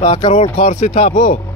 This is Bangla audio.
Ac ar ôl cors i tafo.